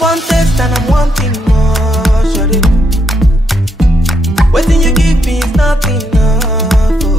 one taste and I'm wanting more, shawty. Waiting you give me is not enough. Oh.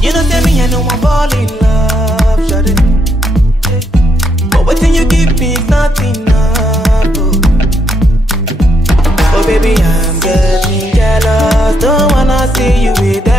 You know, say me, I know I'm fall in love. Yeah. But waiting you give me is not enough. Oh. oh, baby, I'm getting jealous. Don't wanna see you with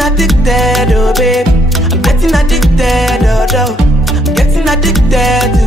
addicted, oh, baby. I'm getting addicted, oh, oh. I'm getting addicted